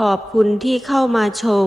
ขอบคุณที่เข้ามาชม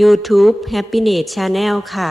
YouTube Happiness Channel ค่ะ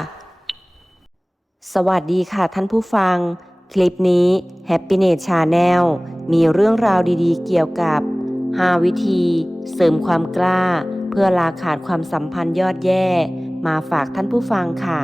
สวัสดีค่ะท่านผู้ฟัง คลิปนี้ Happiness Channel มีเรื่องราวดีๆ เกี่ยวกับ 5 วิธี เสริมความกล้า เพื่อลาขาดความสัมพันธ์ยอดแย่ มาฝากท่านผู้ฟังค่ะ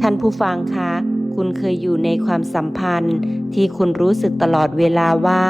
ท่านผู้ฟังคะคุณเคยอยู่ในความสัมพันธ์ที่คุณรู้สึกตลอดเวลาว่า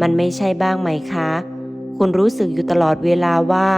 มันไม่ใช่บ้างไหมคะ คุณรู้สึกอยู่ตลอดเวลาว่า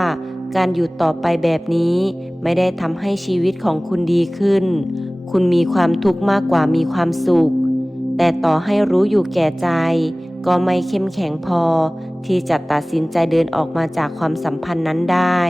การอยู่ต่อไปแบบนี้ไม่ได้ทำให้ชีวิตของคุณดีขึ้น คุณมีความทุกข์มากกว่ามีความสุข แต่ต่อให้รู้อยู่แก่ใจ ก็ไม่เข้มแข็งพอ ที่จะตัดสินใจเดินออกมาจากความสัมพันธ์นั้นได้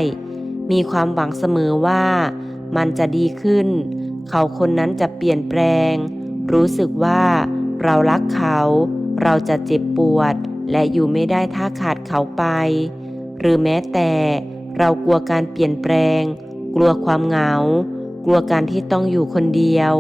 มีความหวังเสมอว่า มันจะดีขึ้น เขาคนนั้นจะเปลี่ยนแปลง รู้สึกว่าเรารักเขา เราจะเจ็บปวด และอยู่ไม่ได้ถ้าขาดเขาไป หรือแม้แต่เรากลัวการเปลี่ยนแปลง กลัวความเหงา กลัวการที่ต้องอยู่คนเดียว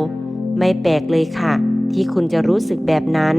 ไม่แปลกเลยค่ะ ที่คุณจะรู้สึกแบบนั้น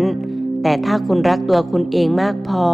แต่ถ้าคุณรักตัวคุณเองมากพอ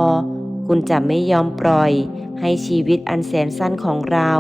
คุณจะไม่ยอมปล่อย ให้ชีวิตอันแสนสั้นของเรา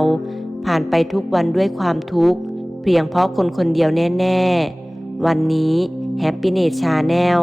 ผ่านไปทุกวันด้วยความทุกข์ เพียงเพราะคนคนเดียวแน่ ๆ วันนี้ Happiness Channel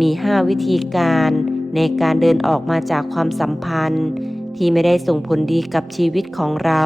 มี 5 วิธีการ ในการเดินออกมาจากความสัมพันธ์ ที่ไม่ได้ส่งผลดีกับชีวิตของเรา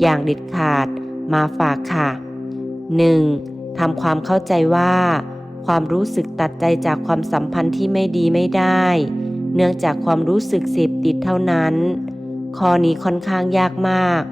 อย่างเด็ดขาดมาฝากค่ะ 1. ทำความเข้าใจว่า ความรู้สึกตัดใจจากความสัมพันธ์ที่ไม่ดีไม่ได้ เนื่องจากความรู้สึกเสพติดเท่านั้น ข้อนี้ค่อนข้างยากมาก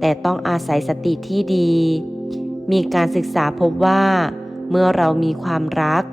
แต่ต้องอาศัยสติที่ดี มีการศึกษาพบว่า เมื่อเรามีความรัก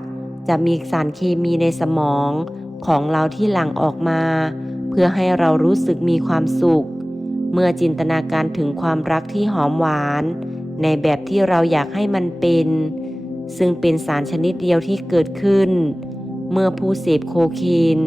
จะมีสารเคมีในสมอง ของเราที่หลั่งออกมา เพื่อให้เรารู้สึกมีความสุข เมื่อจินตนาการถึงความรักที่หอมหวาน ในแบบที่เราอยากให้มันเป็น ซึ่งเป็นสารชนิดเดียวที่เกิดขึ้น เมื่อผู้เสพโคเคน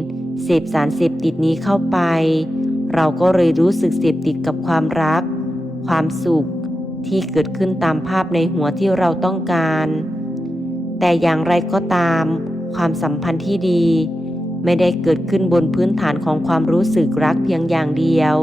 เสพสารเสพติดนี้เข้าไป เราก็เลยรู้สึกเสพติดกับความรัก ความสุขที่เกิดขึ้นตามภาพในหัวที่เราต้องการ แต่อย่างไรก็ตาม ความสัมพันธ์ที่ดี ไม่ได้เกิดขึ้นบนพื้นฐานของความรู้สึกรักเพียงอย่างเดียว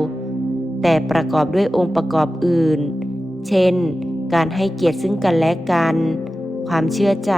แต่ประกอบด้วยองค์ประกอบอื่น เช่น การให้เกียรติซึ่งกันและกัน ความเชื่อใจ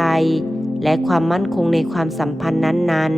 และความมั่นคงในความสัมพันธ์นั้น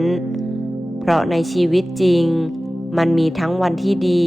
ๆ เพราะในชีวิตจริง มันมีทั้งวันที่ดี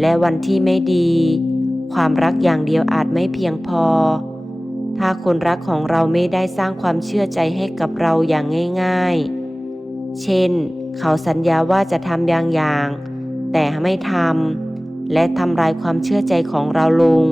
และวันที่ไม่ดี ความรักอย่างเดียวอาจไม่เพียงพอ ถ้าคนรักของเราไม่ได้สร้างความเชื่อใจให้กับเราอย่างง่าย ๆ เช่น เขาสัญญาว่าจะทำอย่างอย่าง แต่ไม่ทำและทำลายความเชื่อใจของเราลง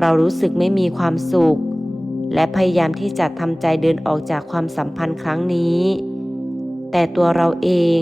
เรารู้สึกไม่มีความสุข และพยายามที่จะทำใจเดินออกจากความสัมพันธ์ครั้งนี้ แต่ตัวเราเอง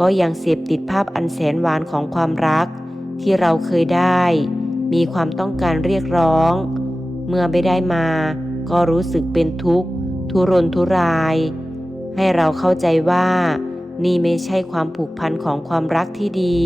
ก็ยังเสพติดภาพอันแสนหวานของความรัก ที่เราเคยได้ มีความต้องการเรียกร้อง เมื่อไม่ได้มา ก็รู้สึกเป็นทุกข์ ทุรนทุราย ให้เราเข้าใจว่า นี่ไม่ใช่ความผูกพันของความรักที่ดี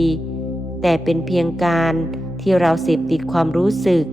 แต่เป็นเพียงการที่เราเสพติดความรู้สึก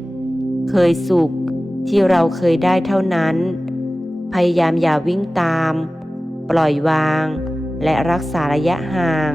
เคยสุขที่เราเคยได้เท่านั้น พยายามอย่าวิ่งตาม ปล่อยวาง และรักษาระยะห่าง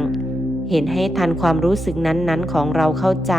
เห็นให้ทันความรู้สึกนั้นๆ ของเราเข้าใจ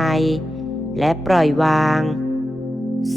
และปล่อยวาง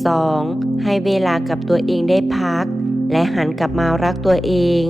2. ให้เวลากับตัวเองได้พัก และหันกลับมารักตัวเอง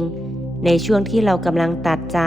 ในช่วงที่เรากำลังตัดใจ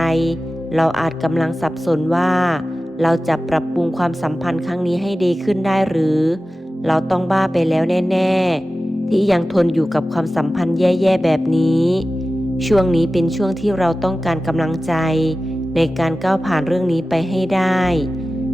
เราอาจกำลังสับสนว่า เราจะปรับปรุงความสัมพันธ์ครั้งนี้ให้ดีขึ้นได้หรือ เราต้องบ้าไปแล้วแน่ ๆ ที่ยังทนอยู่กับความสัมพันธ์แย่ๆแบบนี้ ช่วงนี้เป็นช่วงที่เราต้องการกำลังใจ ในการก้าวผ่านเรื่องนี้ไปให้ได้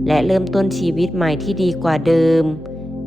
และเริ่มต้นชีวิตใหม่ที่ดีกว่าเดิม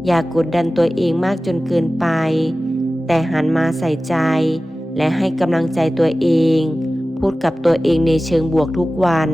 อย่ากกดดันตัวเองมากจนเกินไป แต่หันมาใส่ใจ และให้กำลังใจตัวเอง พูดกับตัวเองในเชิงบวกทุกวัน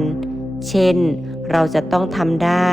เช่น เราจะต้องทำได้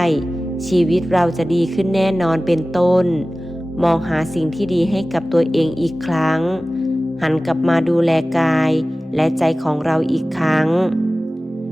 ชีวิตเราจะดีขึ้นแน่นอนเป็นต้น มองหาสิ่งที่ดีให้กับตัวเองอีกครั้ง หันกลับมาดูแลกาย และใจของเราอีกครั้ง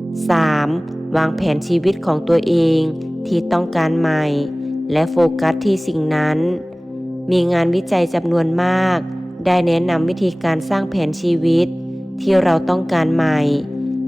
3. วางแผนชีวิตของตัวเองที่ต้องการใหม่ และโฟกัสที่สิ่งนั้น มีงานวิจัยจำนวนมาก ได้แนะนำวิธีการสร้างแผนชีวิต ที่เราต้องการใหม่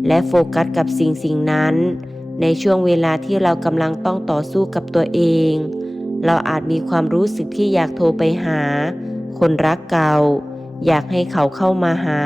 และโฟกัสกับสิ่งสิ่งนั้น ในช่วงเวลาที่เรากำลังต้องต่อสู้กับตัวเอง เราอาจมีความรู้สึกที่อยากโทรไปหา คนรักเก่า อยากให้เขาเข้ามาหา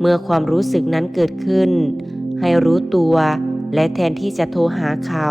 เมื่อความรู้สึกนั้นเกิดขึ้น ให้รู้ตัวและแทนที่จะโทรหาเขา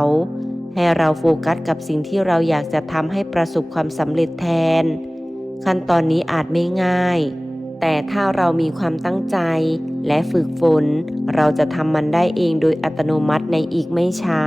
ให้เราโฟกัสกับสิ่งที่เราอยากจะทำให้ประสบความสำเร็จแทน ขั้นตอนนี้อาจไม่ง่าย แต่ถ้าเรามีความตั้งใจและฝึกฝน เราจะทำมันได้เองโดยอัตโนมัติในอีกไม่ช้า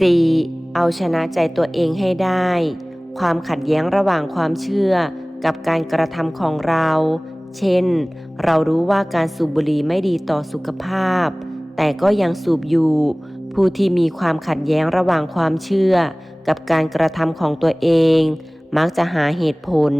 4. เอาชนะใจตัวเองให้ได้ ความขัดแย้งระหว่างความเชื่อกับการกระทำของเรา เช่น เรารู้ว่าการสูบบุหรี่ไม่ดีต่อสุขภาพ แต่ก็ยังสูบอยู่ ผู้ที่มีความขัดแย้งระหว่างความเชื่อ กับการกระทำของตัวเอง มักจะหาเหตุผล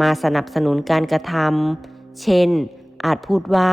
มาสนับสนุนการกระทำเช่น อาจพูดว่า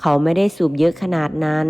เขาไม่ได้สูบเยอะขนาดนั้น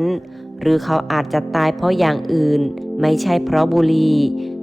หรือเขาอาจจะตายเพราะอย่างอื่น ไม่ใช่เพราะบุหรี่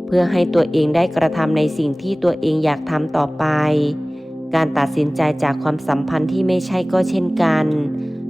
เพื่อให้ตัวเองได้กระทำในสิ่งที่ตัวเองอยากทำต่อไป การตัดสินใจจากความสัมพันธ์ที่ไม่ใช่ก็เช่นกัน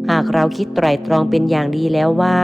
หากเราคิดไตร่ตรองเป็นอย่างดีแล้วว่า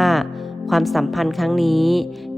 ความสัมพันธ์ครั้งนี้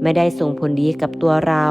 ไม่ได้ส่งผลดีกับตัวเรา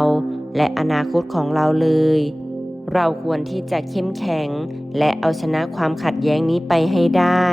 และอนาคตของเราเลย เราควรที่จะเข้มแข็ง และเอาชนะความขัดแย้งนี้ไปให้ได้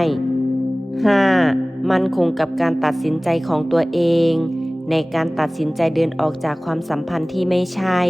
5. มั่นคงกับการตัดสินใจของตัวเอง ในการตัดสินใจเดินออกจากความสัมพันธ์ที่ไม่ใช่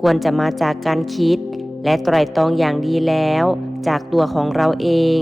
ควรจะมาจากการคิด และไตร่ตรองอย่างดีแล้ว จากตัวของเราเอง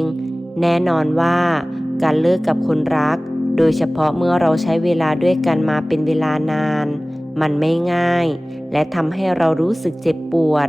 แน่นอนว่า การเลิกกับคนรัก โดยเฉพาะเมื่อเราใช้เวลาด้วยกันมาเป็นเวลานาน มันไม่ง่าย และทำให้เรารู้สึกเจ็บปวด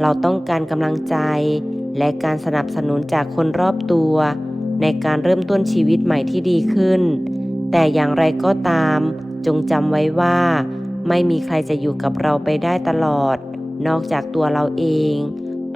เราต้องการกำลังใจ และการสนับสนุนจากคนรอบตัว ในการเริ่มต้นชีวิตใหม่ที่ดีขึ้น แต่อย่างไรก็ตาม จงจำไว้ว่า ไม่มีใครจะอยู่กับเราไปได้ตลอด นอกจากตัวเราเอง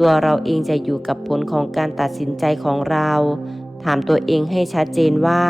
ตัวเราเองจะอยู่กับผลของการตัดสินใจของเรา ถามตัวเองให้ชัดเจนว่า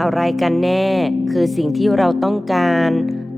อะไรกันแน่ คือสิ่งที่เราต้องการ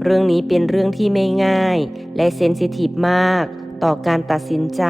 เรื่องนี้เป็นเรื่องที่ไม่ง่าย และเซนซิทีฟมาก ต่อการตัดสินใจ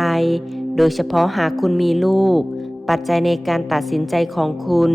โดยเฉพาะหากคุณมีลูก ปัจจัยในการตัดสินใจของคุณ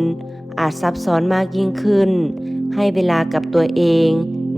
อาจซับซ้อนมากยิ่งขึ้น ให้เวลากับตัวเอง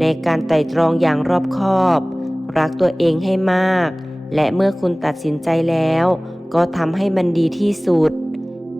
ในการไตร่ตรองอย่างรอบคอบ รักตัวเองให้มาก และเมื่อคุณตัดสินใจแล้ว ก็ทำให้มันดีที่สุด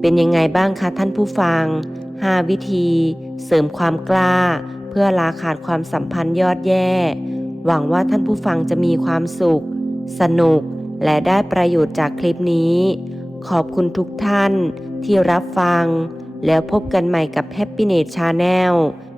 เป็นยังไงบ้างคะท่านผู้ฟัง 5 วิธี เสริมความกล้า เพื่อลาขาดความสัมพันธ์ยอดแย่ หวังว่าท่านผู้ฟังจะมีความสุข สนุกและได้ประโยชน์จากคลิปนี้ ขอบคุณทุกท่านที่รับฟัง แล้วพบกันใหม่กับ Happy n e t Channel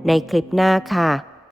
ในคลิปหน้าค่ะ